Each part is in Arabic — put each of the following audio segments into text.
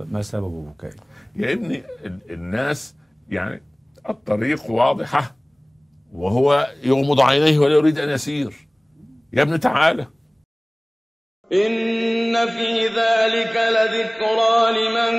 ما سبب بكائي يا ابني ال- الناس يعني الطريق واضحة وهو يغمض عينيه ولا يريد أن يسير. يا ابني تعالى. إن في ذلك لذكرى لمن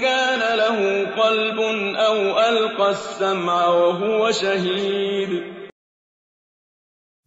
كان له قلب أو ألقى السمع وهو شهيد.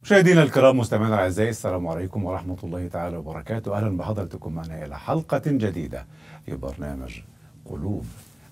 مشاهدينا الكرام مستمعينا الأعزاء السلام عليكم ورحمة الله تعالى وبركاته. أهلا بحضرتكم معنا إلى حلقة جديدة. في برنامج قلوب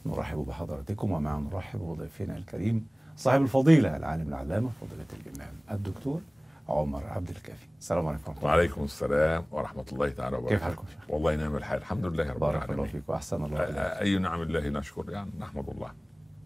نرحب بحضراتكم ومع نرحب بضيفنا الكريم صاحب الفضيلة العالم العلامة فضيلة الإمام الدكتور عمر عبد الكافي. السلام عليكم الله. وعليكم السلام ورحمة الله تعالى وبركاته. كيف حالكم شيخ؟ والله نعم الحال. الحمد لله رب بارك الله العالمين فيك وأحسن الله اليك أ- أي نعم الله نشكر يعني نحمد الله.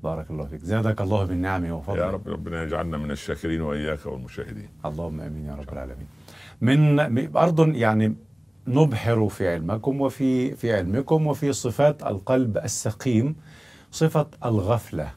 بارك الله فيك. زادك الله من نعمه وفضله يا رب ربنا يجعلنا من الشاكرين وإياك والمشاهدين. اللهم آمين يا رب العالمين. من أرض يعني نبحر في علمكم وفي في علمكم وفي صفات القلب السقيم صفة الغفلة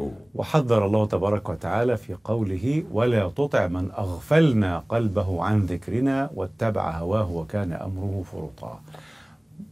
أوه. وحذر الله تبارك وتعالى في قوله ولا تطع من أغفلنا قلبه عن ذكرنا واتبع هواه وكان أمره فرطا.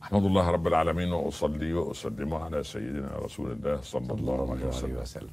أحمد الله رب العالمين وأصلي وأسلم على سيدنا رسول الله صلى الله عليه وسلم وسلم.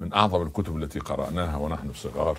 من أعظم الكتب التي قرأناها ونحن صغار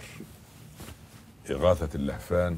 إغاثة اللهفان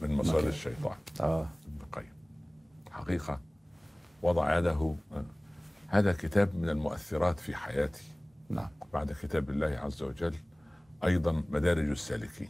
من مكان. الشيطان آه ابن القيم حقيقة وضع يده هذا كتاب من المؤثرات في حياتي نعم بعد كتاب الله عز وجل أيضا مدارج السالكين.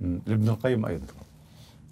لابن القيم أيضا.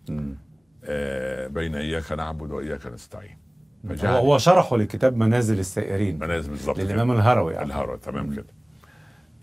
مم. آه بين إياك نعبد وإياك نستعين هو فجعل هو شرحه لكتاب منازل السائرين منازل بالضبط كده. للإمام الهروي يعني. الهروي تمام كده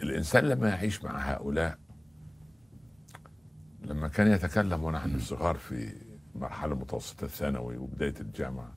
الإنسان لما يعيش مع هؤلاء لما كان يتكلم ونحن صغار في مرحلة متوسطة الثانوي وبداية الجامعة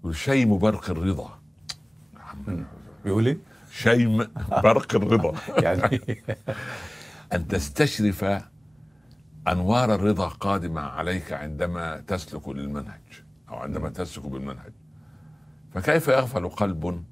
يقول شيم برق الرضا. بيقول إيه؟ شيم برق الرضا. يعني أن تستشرف أنوار الرضا قادمة عليك عندما تسلك للمنهج أو عندما تسلك بالمنهج. فكيف يغفل قلب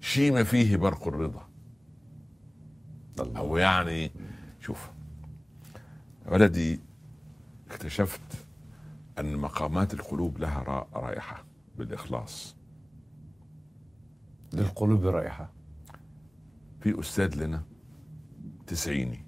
شيم فيه برق الرضا؟ الله. أو يعني شوف ولدي اكتشفت أن مقامات القلوب لها را- رائحة بالإخلاص للقلوب رائحة. في أستاذ لنا تسعيني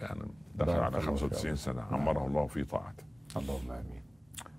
يعني دخل على الله فيك. 95 سنة عمره الله في طاعته اللهم آمين.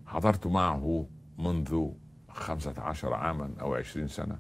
حضرت معه منذ خمسة عشر عاما أو عشرين سنة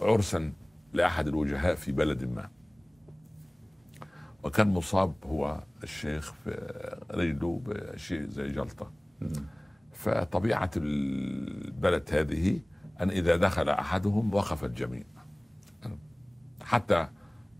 عرسا لأحد الوجهاء في بلد ما وكان مصاب هو الشيخ في رجله بشيء زي جلطة. مم. فطبيعة البلد هذه أن إذا دخل أحدهم وقف الجميع. حتى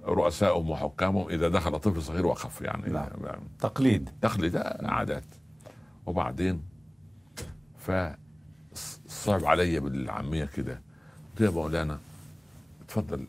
رؤسائهم وحكامهم إذا دخل طفل صغير وقف يعني. نعم. تقليد. دخل ده عادات. وبعدين فصعب علي بالعامية كده. قلت له يا مولانا اتفضل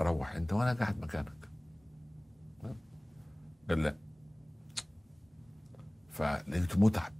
روح أنت وأنا قاعد مكانك. قال لا. فلقيته متعب.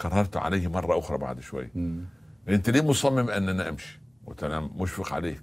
كررت عليه مرة أخرى بعد شوي. مم. انت ليه مصمم ان أنا أمشي؟ قلت أنا مشفق عليك.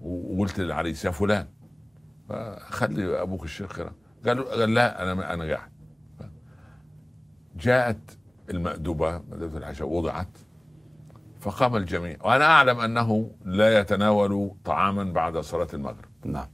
وقلت للعريس يا فلان. خلي أبوك الشيخ هنا قال قال لا أنا أنا قاعد. جاءت المأدبة مأدبة العشاء وضعت. فقام الجميع. وأنا أعلم أنه لا يتناول طعاما بعد صلاة المغرب. نعم.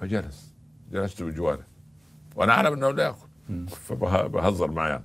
فجلس. جلست بجواره. وأنا أعلم أنه لا يأكل مم. فبهزر معي.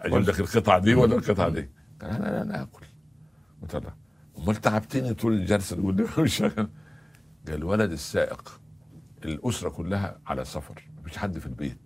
أجيب لك القطعة دي ولا القطعة دي؟ قال أنا لا أنا آكل. قلت له أمال تعبتني طول الجلسة؟ تقول لي مش قال الولد السائق. الأسرة كلها على سفر مفيش حد في البيت.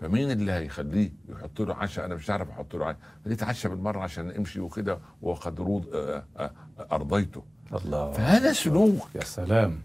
فمين اللي هيخليه يحط له عشاء؟ أنا مش عارف أحط له عشاء. فيتعشى بالمرة عشان امشي وكده وقد رود آه، آه، أرضيته. الله. فهذا سلوك. يا سلام.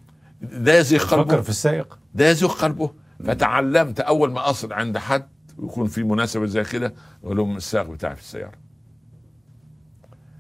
ده يزيغ فكر قلبه. في السائق؟ ده يزيغ قلبه. فتعلمت أول ما أصل عند حد ويكون في مناسبة زي كده أقول لهم السائق بتاعي في السيارة.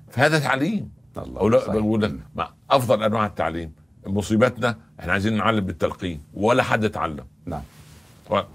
فهذا تعليم. الله. بقول لك أفضل أنواع التعليم. مصيبتنا إحنا عايزين نعلم بالتلقين ولا حد اتعلم. نعم.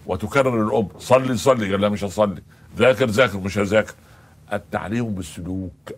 وتكرر الأم صلي صلي. قال لا مش هصلي. ذاكر ذاكر مش هذاكر. التعليم بالسلوك.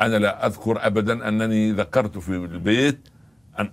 أنا لا أذكر ابدا أنني ذكرت في البيت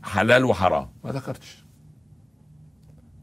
حلال وحرام. ما ذكرتش.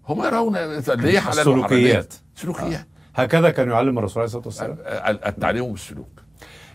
هم يرون ليه حلال وحرام. السلوكيات. سلوكيات. هكذا كان يعلم الرسول عليه الصلاة والسلام. التعليم بالسلوك.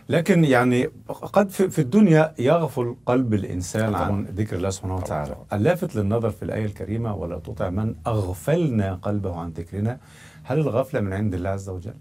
لكن يعني قد في, في الدنيا يغفل قلب الإنسان طبعاً. عن ذكر الله سبحانه. وتعالى. اللافت للنظر في الآية الكريمة ولا تطع من أغفلنا قلبه عن ذكرنا. هل الغفلة من عند الله عز وجل؟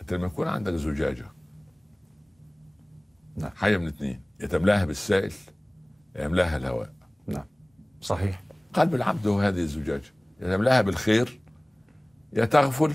أنت لما يكون عندك زجاجة. نعم. حاجة من اثنين يا تملاها بالسائل يا يملاها الهواء. نعم صحيح. قلب العبد هو هذه الزجاجة. يا تملاها بالخير يا تغفل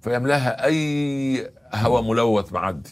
فيملأها أي هواء ملوث معدي.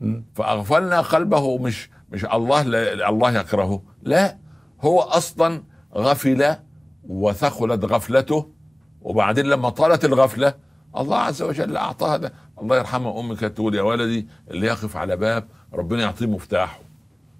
مم. فأغفلنا قلبه مش مش الله لا الله يكرهه. لا هو أصلا غفل وثقلت غفلته. وبعدين لما طالت الغفلة الله عز وجل أعطاها ده. الله يرحمها امي كانت تقول يا ولدي اللي يقف على باب ربنا يعطيه مفتاحه.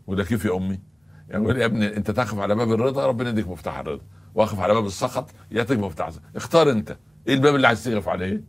وده كيف يا أمي؟ يقول يا ابني انت تقف على باب الرضا ربنا يديك مفتاح الرضا. واقف على باب السخط يعطيك مفتاح السخط. اختار انت. إيه الباب اللي عايز تقف عليه؟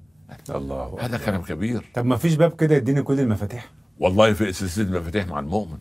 الله هذا. كلام كبير. طب ما فيش باب كده يديني كل المفاتيح؟ والله في سلسلة المفاتيح مع المؤمن.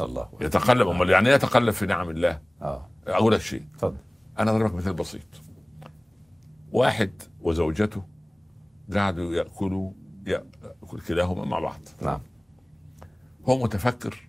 الله. يتقلب أمال يعني إيه يتقلب في نعم الله؟ آه. أقول لك شيء. اتفضل. أنا أضرب لك مثال بسيط. واحد وزوجته قعدوا يأكلوا يأكل كلاهما مع بعض. نعم. هو متفكر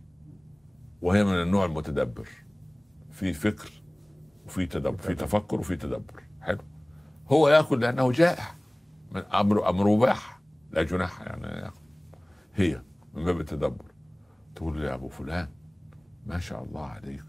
وهي من النوع المتدبر. في فكر وفي تدبر في تفكر وفي تدبر. حلو. هو ياكل لأنه جائع. من أمر أمر مباح لا جناح يعني ياكل هي من باب التدبر. تقول له يا أبو فلان ما شاء الله عليك.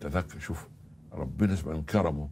تذكر شوف ربنا سبحانه من كرمه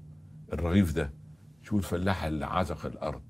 الرغيف ده. شوف الفلاح اللي عزق الأرض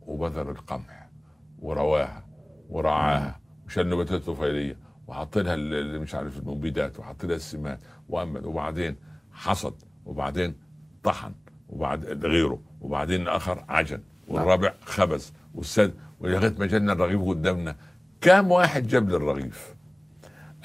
وبذر القمح ورواها ورعاها وشال نباتات طفيليه وحط لها ال- اللي مش عارف المبيدات وحط لها السمات وأمد وبعدين حصد وبعدين طحن وبعد غيره وبعدين الآخر عجن والرابع خبز والسد ولغاية ما جالنا الرغيف قدامنا. كم واحد جاب لي الرغيف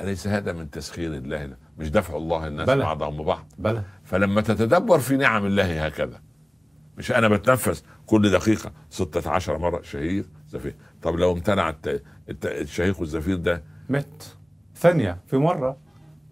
أليس هذا من تسخير الله؟ له؟ مش دفع الله الناس بلى. بعضهم ببعض. بلى. فلما تتدبر في نعم الله هكذا مش أنا بتنفس كل دقيقة 16 مرة شهيق زفير. طب لو امتنع الشهيق والزفير ده مت. ثانية في مرة.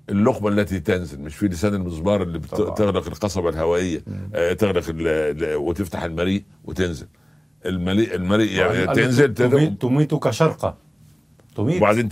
اللقمة التي تنزل مش في لسان المزمار اللي بت- طبعا. تغلق القصبة الهوائية آه، ال- وتفتح المريء وتنزل. المريء المريء يعني تنزل تميت, تنزل تميت كشرقة. تميت وبعدين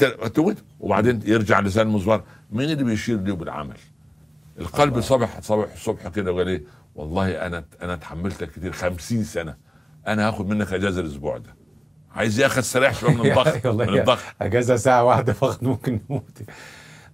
وبعدين يرجع لسان المزمار مين اللي بيشير له بالعمل القلب صبح صبح الصبح كده وقال إيه؟ والله أنا أنا تحملتك كتير خمسين سنة. أنا هاخد منك إجازة الأسبوع ده. عايز ياخد سريع شوية من الضغط من الضغط. أجازة ساعة واحدة فقط ممكن نموت.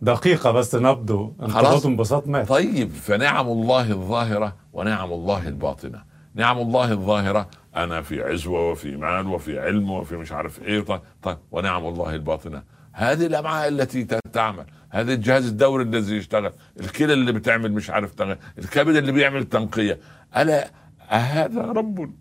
دقيقة بس نبضه. خلاص. انبساط مات. طيب فنعم الله الظاهرة ونعم الله الباطنة. نعم الله الظاهرة أنا في عزوة وفي مال وفي علم وفي مش عارف إيه. طيب, طيب ونعم الله الباطنة. هذه الأمعاء التي تعمل هذا الجهاز الدوري الذي يشتغل الكلى اللي بتعمل مش عارف تغ... الكبد اللي بيعمل تنقية. ألا أهذا رب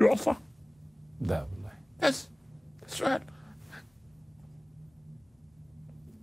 يعصى؟ لا. بس السؤال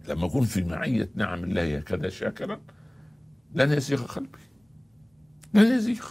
لما أكون في معية نعم الله هكذا شاكرا لن يزيغ قلبي. لن يزيغ.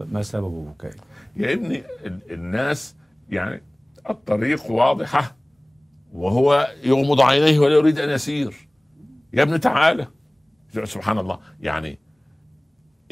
ما سبب بكائي يا ابني ال- الناس يعني الطريق واضحة وهو يغمض عينيه ولا يريد أن يسير. يا ابني تعالى سبحان الله. يعني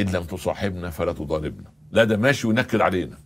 إن لم تصاحبنا فلا تضاربنا. لا ده ماشي وينكد علينا.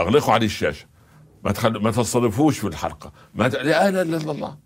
أغلقوا عليه الشاشة. ما تخل... ما تستضيفوش في الحلقة. ما ت... لا لا لا لا الله.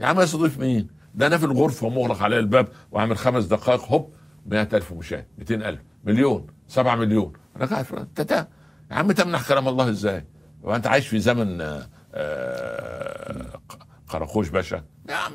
يا عم استضيف مين؟ ده أنا في الغرفة ومغلق عليه الباب وعامل خمس دقائق هوب 100000 مشاهد 200000 مليون 7 مليون. أنا قاعد في أنت تا- يا عم تمنح كلام الله إزاي؟ وأنت عايش في زمن آه، آه، ق- قراقوش باشا. يا عم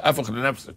افق لنفسك.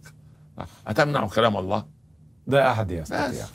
هتمنع كلام الله؟ ده أحد يستطيع.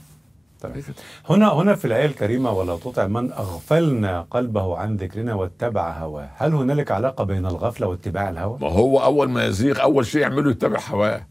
تمام. هنا هنا في الآية الكريمة ولا تطع من أغفلنا قلبه عن ذكرنا واتبع هواه. هل هنالك علاقة بين الغفلة واتباع الهوى؟ ما هو أول ما يزيغ أول شيء يعمله يتبع هواه.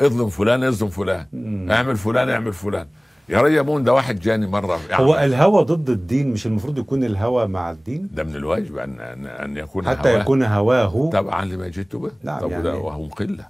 اظلم فلان اظلم فلان. مم. اعمل فلان اعمل فلان. يا ريمون ده واحد جاني مرة. هو يعني الهوى ضد الدين مش المفروض يكون الهوى مع الدين؟ ده من الواجب أن أن, أن يكون حتى هواه. يكون هواه تبعا لما جئت به. نعم، طب يعني- وهم قلة.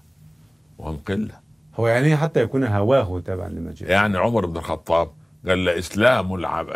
وهم قلة. هو يعني حتى يكون هواه تابعا لما جاء يعني عمر بن الخطاب قال لإسلام العب...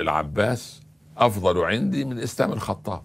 العباس أفضل عندي من إسلام الخطاب.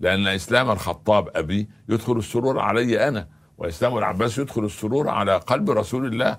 لأن إسلام الخطاب أبي يدخل السرور علي أنا وإسلام العباس يدخل السرور على قلب رسول الله.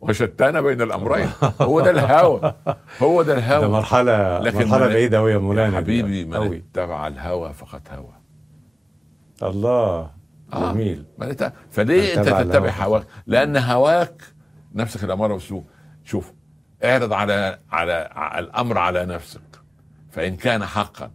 وشتان بين الأمرين. هو ده الهوى. هو ده ده الهوى مرحلة لكن مرحلة من- بعيدة أوي يا مولانا. حبيبي من اتبع الهوى فقد هوى. الله. آه. جميل فليه أنت تتبع. هواك؟ لأن هواك نفسك الاماره والسوء شوف اعرض على على الأمر على نفسك فإن كان حقا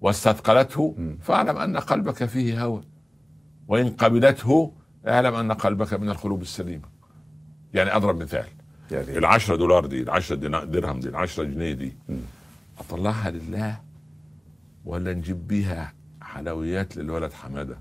واستثقلته. فاعلم أن قلبك فيه هوى وإن قبلته اعلم أن قلبك من القلوب السليمة يعني أضرب مثال يعني العشرة دولار دي العشرة دينا- درهم دي العشرة جنيه دي. أطلعها لله ولا نجيب بيها حلويات للولد حمادة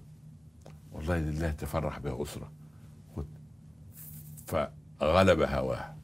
والله لله تفرح بها خد. فغلب هواه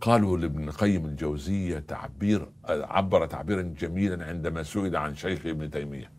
قالوا لابن قيم الجوزية تعبير عبر تعبيرا جميلا عندما سئل عن شيخ ابن تيمية.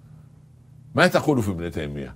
ما تقول في ابن تيمية؟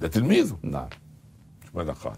ده تلميذه. نعم. ماذا قال؟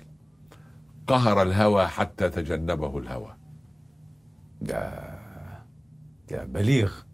قهر الهوى حتى تجنبه الهوى. يا يا بليغ.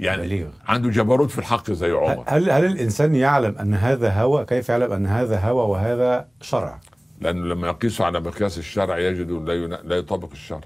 يعني بليغ. عنده جبروت في الحق زي عمر. هل هل الإنسان يعلم أن هذا هوى كيف يعلم أن هذا هوى وهذا شرع؟ لأنه لما يقيسه على مقياس الشرع يجد لا ين- لا يطبق الشرع.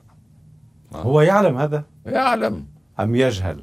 هو يعلم هذا؟ يعلم. أم يجهل؟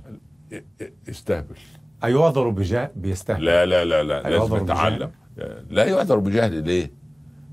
يستهبل. ايعذر بجهل بيستهل لا لا لا لا أيعذر لازم؟ يتعلم. لا يعذر بجهل ليه؟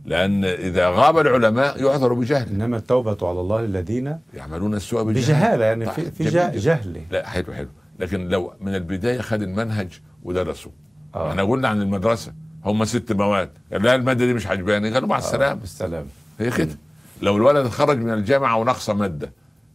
لأن إذا غاب العلماء يعذر بجهل إنما التوبة على الله الذين يعملون السوء بجهل. بجهالة يعني طيب، في. جهل. لا حلو حلو. لكن لو من البداية خد المنهج ودرسه. آه. إحنا قلنا عن المدرسة هم ست مواد. لا المادة دي مش عجباني قالوا مع السلامة. بالسلام هي كده. لو الولد خرج من الجامعة ونقص مادة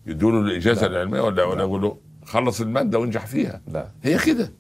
يدوا له الإجازة لا. العلمية ولا ولا يقول له خلص المادة وانجح فيها. لا. هي كده.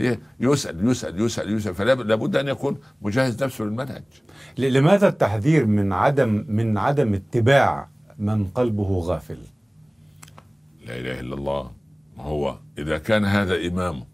هي يسأل يسأل يسأل يسأل. فلا لابد أن يكون مجهز نفسه للمنهج. لماذا التحذير من عدم من عدم اتباع من قلبه غافل؟ لا إله إلا الله. ما هو إذا كان هذا إمامه.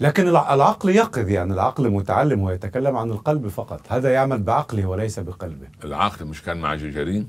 لكن الع- العقل يقظ يعني العقل متعلم ويتكلم عن القلب فقط. هذا يعمل بعقله وليس بقلبه. العقل مش كان مع جيجارين؟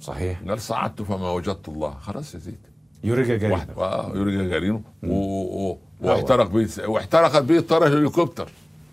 صحيح. قال صعدت فما وجدت الله. خلاص يا سيدي. يوريجا جريمة. واحد آه، يوري و- واحترق به واحترقت به طائره الهليكوبتر.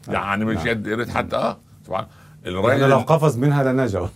يعني مش. يد يريد حتى آه سبحان يعني الراجل لو قفز منها لنجا.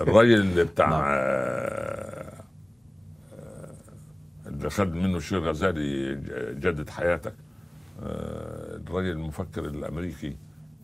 الراجل اللي بتاع نعم. آه، آه، خد منه الشيخ غزالي جدد حياتك. آه، الراجل المفكر الأمريكي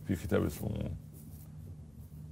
في كتاب اسمه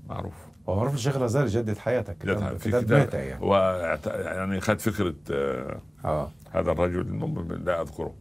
معروف. هو معروف الشيخ غزالي جدد حياتك. كتاب, في كتاب. يعني هو يعني خد فكرة آه، آه. هذا الرجل المهم لا أذكره.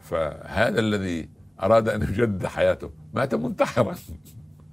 فهذا الذي أراد أن يجدد حياته مات منتحرا.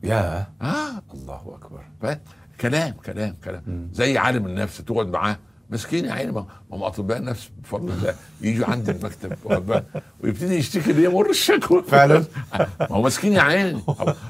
يا. آه. الله أكبر. كلام كلام كلام. زي عالم النفس تقعد معاه مسكين يا عيني ما هم أطباء النفس بفضل الله يجوا عند المكتب؟ ويبتدي يشتكي ليه مر الشكوى. فعلا؟ ما هو مسكين يا عيني.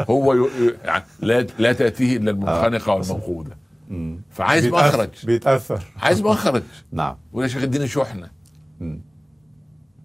هو ي... يعني لا لا تأتيه إلا المنخنقة والموقودة. مم. فعايز مخرج بيتاثر عايز مخرج نعم. ولا شيخ اديني شحنه.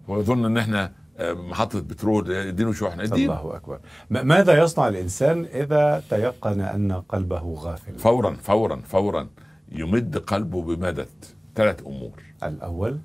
ويظن إن إحنا آه، محطة بترول اديله شحنه اديله الله أكبر. م- ماذا يصنع الإنسان إذا تيقن أن قلبه غافل؟ فورا فورا فورا. يمد قلبه بمدد ثلاث أمور. الأول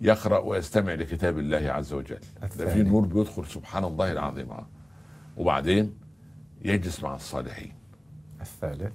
يقرأ ويستمع لكتاب الله عز وجل. ده في. نور بيدخل سبحان الله العظيم. وبعدين يجلس مع الصالحين. الثالث.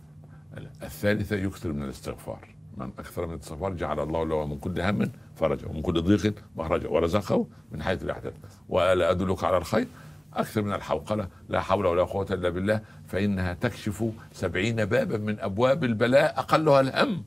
الثالثة يكثر من الاستغفار. من أكثر من الاستغفار جعل الله له من كل هم فرجا ومن كل ضيق مخرجا ورزقه من حيث لا يحتسب. وألا أدلك على الخير؟ أكثر من الحوقلة لا حول ولا قوة إلا بالله فإنها تكشف سبعين بابا من أبواب البلاء أقلها الهم.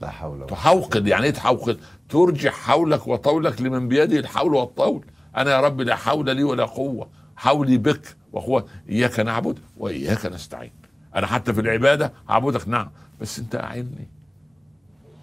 لا حول ولا تحوقل يعني إيه تحوقل ترجع حولك وطولك لمن بيده الحول والطول. أنا يا رب لا حول لي ولا قوة حولي بك وقوة إياك نعبد وإياك نستعين. أنا حتى في العبادة اعبدك نعم بس أنت أعني.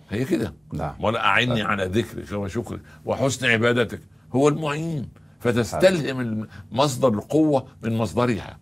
هي كده؟ نعم. ولا أعني على ذكرك وشكرك وحسن عبادتك. هو المعين. فتستلهم مصدر القوة من مصدرها.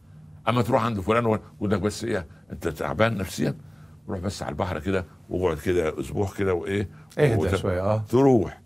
أما تروح عند فلان ويقول لك بس إيه أنت تعبان نفسيا روح بس على البحر كده واقعد كده أسبوع كده وإيه اهدى وت- شوية آه. تروح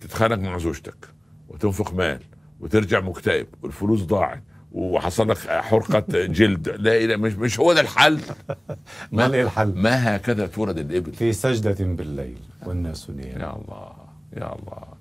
تتخانق مع زوجتك وتنفق مال وترجع مكتئب والفلوس ضاعت وحصل لك حرقة جلد. لا إله مش مش هو ده الحل. ما إيه الحل؟ ما هكذا تولد الإبل. في سجدة بالليل والناس نيام يا الله يا الله.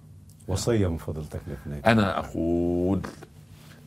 وصية من فضلتك لاثنين أنا أقول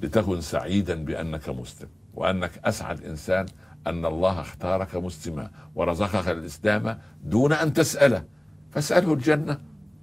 لتكن سعيدا بأنك مسلم وأنك أسعد إنسان أن الله اختارك مسلما ورزقك الإسلام دون أن تسأله. فاسأله الجنة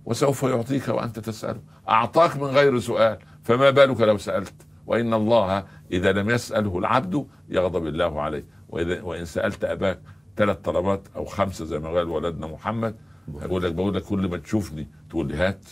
وسوف يعطيك وأنت تسأله. أعطاك من غير سؤال فما بالك لو سألت؟ وإن الله إذا لم يسأله العبد يغضب الله عليه. واذا وإن سألت أباك ثلاث طلبات أو خمسة زي ما قال ولدنا محمد يقول لك بقول لك كل ما تشوفني تقول لي هات.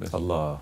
بس. الله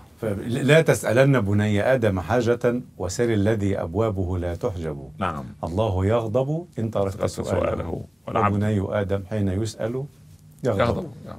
لا تسألن بني آدم حاجة وسل الذي أبوابه لا تحجب نعم الله يغضب إن تركت سؤاله وبني آدم حين يسأل يغضب, يغضب نعم.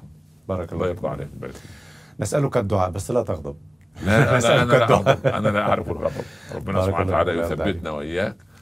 بارك الله فيك. عليك. نسألك الدعاء بس لا تغضب لا نسألك أنا لا. أغضب. أنا لا أعرف الغضب ربنا سبحانه وتعالى. يثبتنا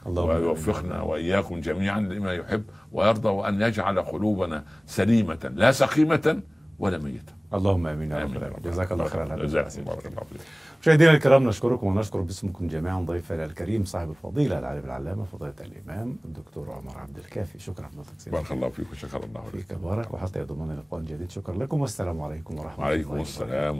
اللهم ويوفقنا وإياكم جميعا لما يحب ويرضى وأن يجعل قلوبنا سليمة لا سقيمه ولا ميته اللهم آمين يا رب. العالمين. جزاك الله خيرا. جزاكم. بارك الله فيك مشاهدينا الكرام نشكركم ونشكر باسمكم جميعا ضيفنا الكريم صاحب الفضيلة العالم العلامة فضيلة الإمام الدكتور عمر عبد الكافي. شكرا. حضرتك سيدي. بارك الله فيك وشكر الله لك فيك بارك. وحتى يضمن لقاء جديد. شكرا لكم. والسلام عليكم ورحمة الله وعليكم. السلام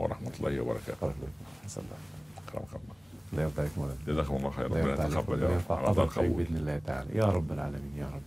ورحمة الله وبركاته. بارك الله فيكم. حسن الله. الله يرضى عليك مولانا جزاكم الله خير الله ربنا يتقبل يا رب. بإذن الله تعالى. يا رب العالمين يا رب.